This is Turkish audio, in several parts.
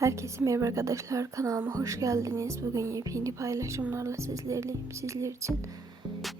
Herkese merhaba arkadaşlar kanalıma hoş geldiniz. Bugün yepyeni paylaşımlarla sizlerleyim. Sizler için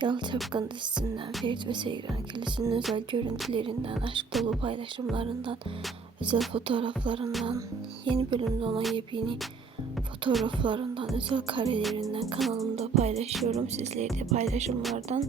Yalı Çapkın dizisinden Ferit ve Seyran Kilisi'nin özel görüntülerinden, aşk dolu paylaşımlarından, özel fotoğraflarından, yeni bölümde olan yepyeni fotoğraflarından, özel karelerinden kanalımda paylaşıyorum. Sizler de paylaşımlardan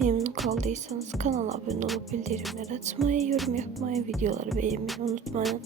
memnun kaldıysanız kanala abone olup bildirimleri açmayı, yorum yapmayı, videoları beğenmeyi unutmayın.